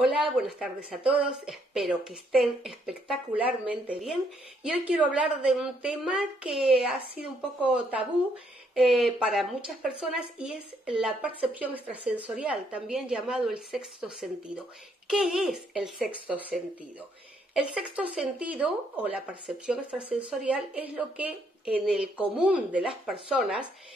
Hola, buenas tardes a todos. Espero que estén espectacularmente bien. Y hoy quiero hablar de un tema que ha sido un poco tabú eh, para muchas personas y es la percepción extrasensorial, también llamado el sexto sentido. ¿Qué es el sexto sentido? El sexto sentido o la percepción extrasensorial es lo que en el común de las personas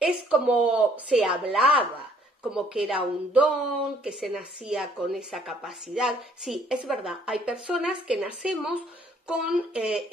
es como se hablaba como que era un don, que se nacía con esa capacidad. Sí, es verdad, hay personas que nacemos con eh,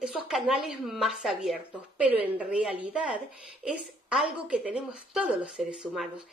esos canales más abiertos, pero en realidad es algo que tenemos todos los seres humanos.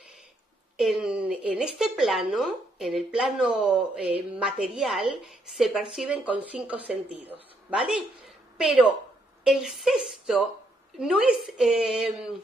En, este plano, en el plano eh, material, se perciben con cinco sentidos, ¿vale? Pero el sexto no es... Eh,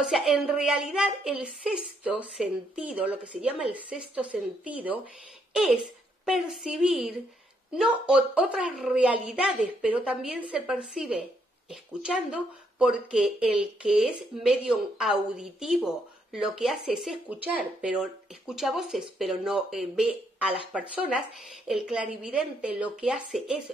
o sea, en realidad el sexto sentido, lo que se llama el sexto sentido, es percibir no otras realidades, pero también se percibe escuchando, porque el que es medio auditivo lo que hace es escuchar, pero escucha voces, pero no eh, ve a las personas. El clarividente lo que hace es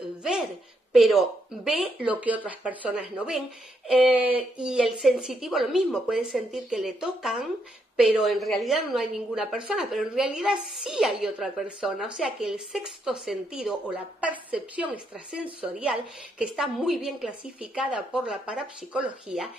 ver, pero ve lo que otras personas no ven. Eh, y el sensitivo lo mismo, puede sentir que le tocan, pero en realidad no hay ninguna persona, pero en realidad sí hay otra persona. O sea que el sexto sentido o la percepción extrasensorial, que está muy bien clasificada por la parapsicología,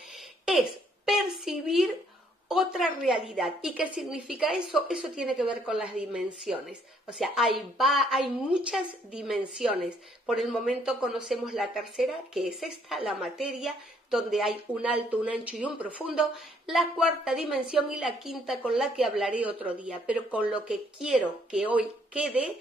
es percibir otra realidad. ¿Y qué significa eso? Eso tiene que ver con las dimensiones. O sea, hay, va, hay muchas dimensiones. Por el momento conocemos la tercera, que es esta, la materia, donde hay un alto, un ancho y un profundo. La cuarta dimensión y la quinta con la que hablaré otro día. Pero con lo que quiero que hoy quede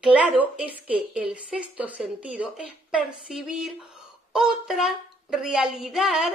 claro es que el sexto sentido es percibir otra realidad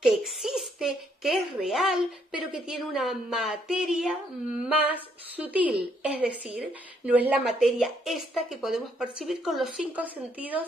que existe, que es real, pero que tiene una materia más sutil. Es decir, no es la materia esta que podemos percibir con los cinco sentidos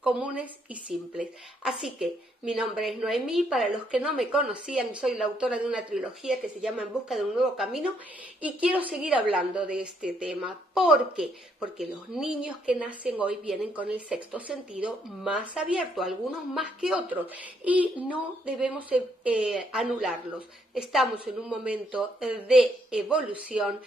comunes y simples. Así que mi nombre es Noemí, para los que no me conocían, soy la autora de una trilogía que se llama En busca de un nuevo camino y quiero seguir hablando de este tema. ¿Por qué? Porque los niños que nacen hoy vienen con el sexto sentido más abierto, algunos más que otros, y no debemos eh, anularlos. Estamos en un momento de evolución.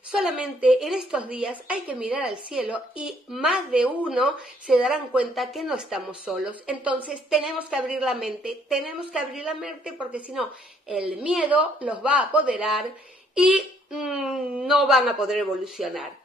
Solamente en estos días hay que mirar al cielo y más de uno se darán cuenta que no estamos solos. Entonces tenemos que abrir la mente tenemos que abrir la mente porque si no, el miedo los va a apoderar y mm, no van a poder evolucionar.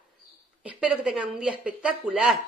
Espero que tengan un día espectacular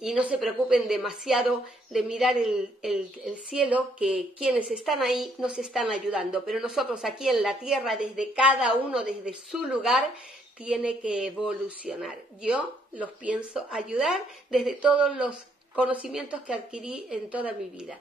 y no se preocupen demasiado de mirar el, el, cielo, que quienes están ahí nos están ayudando, pero nosotros aquí en la tierra, desde cada uno, desde su lugar, tiene que evolucionar. Yo los pienso ayudar desde todos los conocimientos que adquirí en toda mi vida.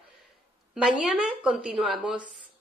Mañana continuamos.